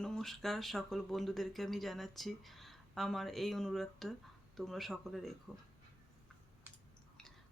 নমস্কার সকল বন্ধুদেরকে আমি জানাচ্ছি আমার এই অনুরোধটা তোমরা সকলে রেখো।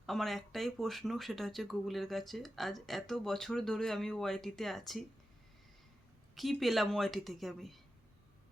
আমার একটাই প্রশ্ন, সেটা হচ্ছে গুগলের কাছে, আজ এত বছর ধরে আমি ওয়াইটিতে আছি, কি পেলাম ওয়াইটি থেকে আমি?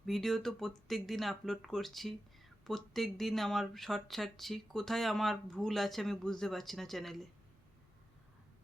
ভিডিও তো প্রত্যেক দিন আপলোড করছি, প্রত্যেক দিন আমার শর্ট ছাড়ছি, কোথায় আমার ভুল আছে আমি বুঝতে পারছি না চ্যানেলে।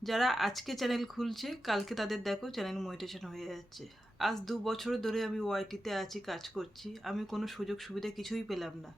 যারা আজকে চ্যানেল খুলছে, কালকে তাদের দেখো চ্যানেল মনিটেশন হয়ে যাচ্ছে। আজ দু বছর ধরে আমি ওয়াইটিতে আছি, কাজ করছি। আমি কোনো সুযোগ সুবিধা কিছুই পেলাম না।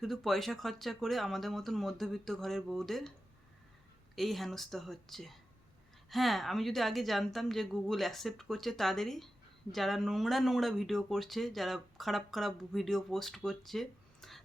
শুধু পয়সা খরচা করে আমাদের মতন মধ্যবিত্ত ঘরের বউদের এই হেনস্থা হচ্ছে। হ্যাঁ আমি যদি আগে জানতাম যে গুগল অ্যাকসেপ্ট করছে তাদেরই, যারা নোংরা নোংরা ভিডিও করছে, যারা খারাপ খারাপ ভিডিও পোস্ট করছে,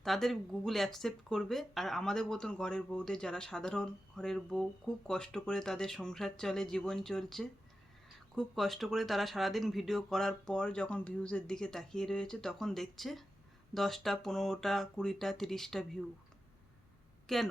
তাদের গুগল অ্যাকসেপ্ট করবে। আর আমাদের মতন ঘরের বউদের, যারা সাধারণ ঘরের বউ, খুব কষ্ট করে তাদের সংসার চলে, জীবন চলছে। খুব কষ্ট করে তারা সারাদিন ভিডিও করার পর যখন ভিউজের দিকে তাকিয়ে রয়েছে, তখন দেখছে দশটা, পনেরোটা, কুড়িটা, তিরিশটা ভিউ কেন?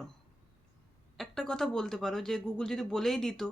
একটা কথা বলতে পারো যে গুগল যদি বলেই দিত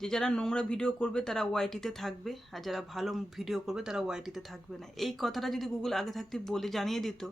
যে, যারা নোংরা ভিডিও করবে তারা ওয়াইটিতে থাকবে, আর যারা ভালো ভিডিও করবে তারা ওয়াইটিতে থাকবে না। এই কথাটা যদি গুগল আগে থাকতে বলে জানিয়ে দিত,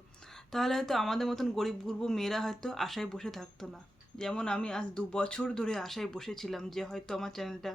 তাহলে হয়তো আমাদের মতন গরিব গুরব মেয়েরা হয়তো আশায় বসে থাকতো না। যেমন আমি আজ দু বছর ধরে আশায় বসেছিলাম যে, হয়তো আমার চ্যানেলটা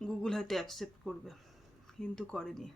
গুগল হয়তো অ্যাকসেপ্ট করবে, কিন্তু করেনি।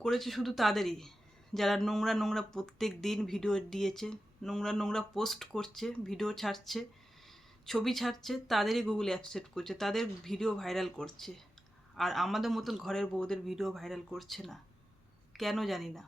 করেছে শুধু তাদেরই, যারা নোংরা নোংরা প্রত্যেক দিন ভিডিও দিয়েছে, নোংরা নোংরা পোস্ট করছে ভিডিও ছাড়ছে, ছবি ছাড়ছে, তাদেরই গুগল অ্যাকসেপ্ট করছে, তাদের ভিডিও ভাইরাল করছে। আর আমাদের মতন ঘরের বউদের ভিডিও ভাইরাল করছে না। কেন জানি না।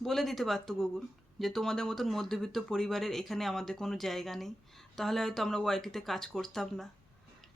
বলে দিতে পারতো গুগল যে, তোমাদের মতন মধ্যবিত্ত পরিবারের এখানে আমাদের কোনো জায়গা নেই। তাহলে হয়তো আমরা ওয়াইটিতে কাজ করতাম না।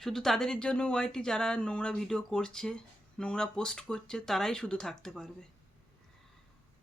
শুধু তাদের জন্য ওয়াইটি যারা নোংরা ভিডিও করছে, নোংরা পোস্ট করছে, তারাই শুধু থাকতে পারবে।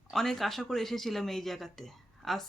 অনেক আশা করে এসেছিলাম এই জায়গাতে। আজ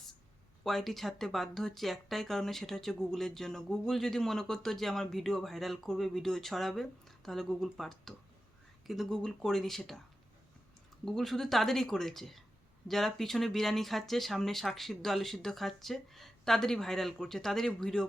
ওয়াইটি ছাড়তে বাধ্য হচ্ছে একটাই কারণে, সেটা হচ্ছে গুগলের জন্য। গুগল যদি মনে করতো যে আমার ভিডিও ভাইরাল করবে ভিডিও ছড়াবে, তাহলে গুগল পারতো। কিন্তু গুগল করেনি সেটা। গুগল শুধু তাদেরই করেছে। যারা পিছনে বিরিয়ানি খাচ্ছে, সামনে শাক সিদ্ধ, আলু সিদ্ধ খাচ্ছে, তাদেরই ভাইরাল করছে, তাদেরই ভিডিও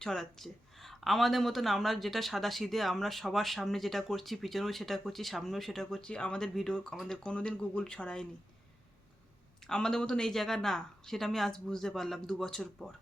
ছড়াচ্ছে। আমাদের মতন আমরা যেটা সাদা সিধে আমরা সবার সামনে যেটা করছি, পিছনেও সেটা করছি, সামনেও সেটা করছি, আমাদের ভিডিও আমাদের কোনো দিন গুগল ছড়ায়নি। আমাদের মতন এই জায়গা না, সেটা আমি আজ বুঝতে পারলাম দু বছর পর।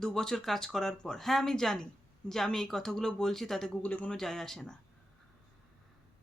দু বছর কাজ করার পর। হ্যাঁ আমি জানি যে আমি এই কথাগুলো বলছি, তাতে গুগলে কোনো যায় আসে না।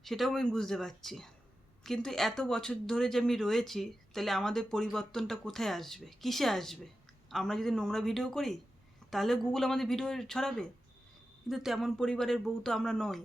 সেটাও আমি বুঝতে পারছি। কিন্তু এত বছর ধরে যে আমি রয়েছি, তাহলে আমাদের পরিবর্তনটা কোথায় আসবে? কিসে আসবে? আমরা যদি নোংরা ভিডিও করি, তাহলে গুগল আমাদের ভিডিও ছড়াবে? কিন্তু তেমন পরিবারের বউ তো আমরা নই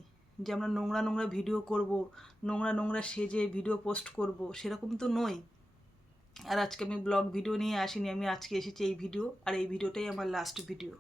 যে আমরা নোংরা নোংরা ভিডিও করব, নোংরা নোংরা সেজে ভিডিও পোস্ট করব, সেরকম তো নই আর আজকে আমি ব্লগ ভিডিও নিয়ে আসিনি, আমি আজকে এসেছি এই ভিডিও, আর এই ভিডিওটাই আমার লাস্ট ভিডিও।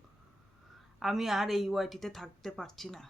আমি আর এই ওয়াইটিতে থাকতে পারছি না,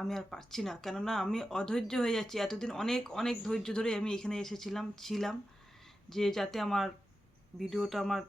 আমি আর পারছি না, কেননা আমি অধৈর্য হয়ে যাচ্ছি। এতদিন অনেক অনেক ধৈর্য ধরে আমি এখানে এসেছিলাম, ছিলাম, যে যাতে আমার ভিডিওটা আমার,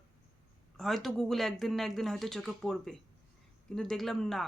হয়তো গুগল একদিন না একদিন হয়তো চোখে পড়বে। কিন্তু দেখলাম না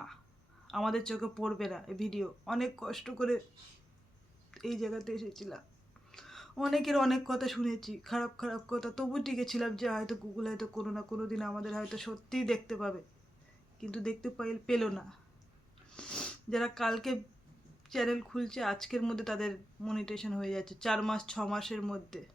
আমাদের চোখে পড়বে না এই ভিডিও অনেক কষ্ট করে এই জায়গাতে এসেছিলাম। অনেকের অনেক কথা শুনেছি, খারাপ খারাপ কথা। তবু টিকেছিলাম যে হয়তো গুগল হয়তো কোনো না কোনো দিন আমাদের হয়তো সত্যিই দেখতে পাবে। কিন্তু দেখতে পাই, পেল না। যারা কালকে চ্যানেল খুলছে, আজকের মধ্যে তাদের মনিটেশন হয়ে যাচ্ছে, চার মাস, ছ মাসের মধ্যে।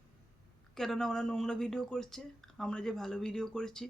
কেননা ওরা নোংরা ভিডিও করছে, আমরা যে ভালো ভিডিও করেছি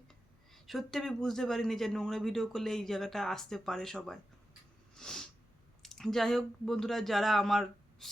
সত্যি আমি বুঝতে পারিনি যে নোংরা ভিডিও করলে এই জায়গাটা আসতে পারে সবাই। যাই হোক বন্ধুরা, যারা আমার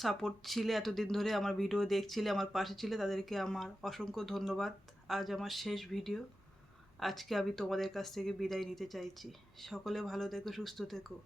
সাপোর্ট ছিলে এতদিন ধরে, আমার ভিডিও দেখছিলে, আমার পাশে ছিলে, তাদেরকে আমার অসংখ্য ধন্যবাদ। আজ আমার শেষ ভিডিও আজকে আমি তোমাদের কাছ থেকে বিদায় নিতে চাইছি। সকলে ভালো থেকো, সুস্থ থেকো।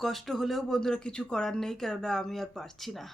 কষ্ট হলেও বন্ধুরা কিছু করার নেই, কেননা আমি আর পারছি না।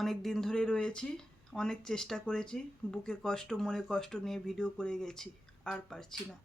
অনেক দিন ধরে রয়েছি। অনেক চেষ্টা করেছি, বুকে কষ্ট, মনে কষ্ট নিয়ে ভিডিও করে গেছি, আর পারছি না।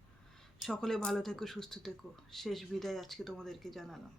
সকলে ভালো থেকো, সুস্থ থেকো। শেষ বিদায় আজকে তোমাদেরকে জানালাম।